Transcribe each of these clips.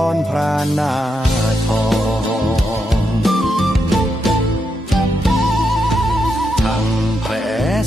ทอรพรานาทองทั้งแผล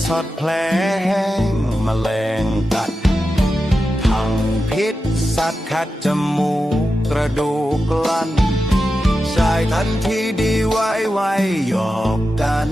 สอดแผลแห้งมแมลงกัด ทั้งพิษสัตว์คัดจมูกกระดูกลั่นชายทันทีดีไว้ไว้หยอกกัน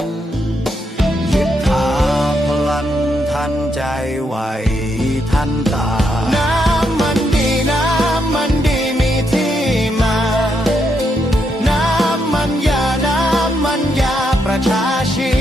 ยึดขาพลันทันใจไหวทันตา ประชาชี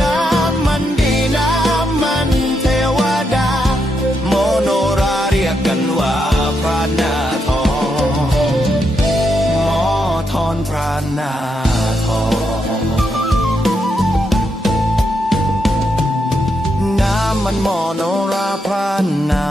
น้ำมันดีน้ำมันเทวดา โมโนราเรียกกันว่าพระนาทองหมอทอนพระนาทองน้ำมันโมโนราพระนา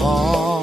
ทอง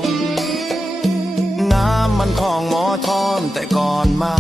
น้ำมันของหมอทอนแต่ก่อนมา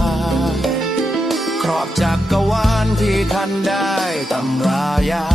รอบจักกรวาลที่ท่านได้ตำรายา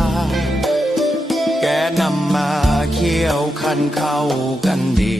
แกนำมาเคี่ยวคันเข้ากันดี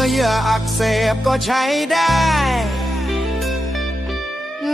เนื้อเยื่ออักเสบก็ใช้ได้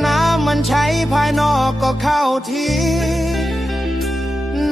น้ำมันใช้ภายนอกก็เข้าที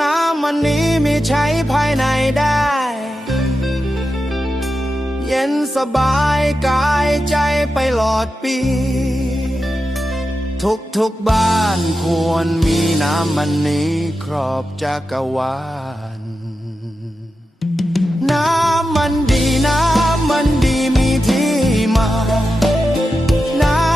น้ำมันนี้มีใช้ภายในได้ เย็นสบายกายใจไปหลอดปี ทุกทุกบ้านควรมีน้ำมันนี้ครอบจักรวาล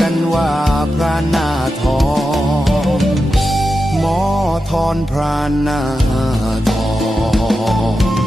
กันว่าพระนาทองหมอทอนพระนาทอง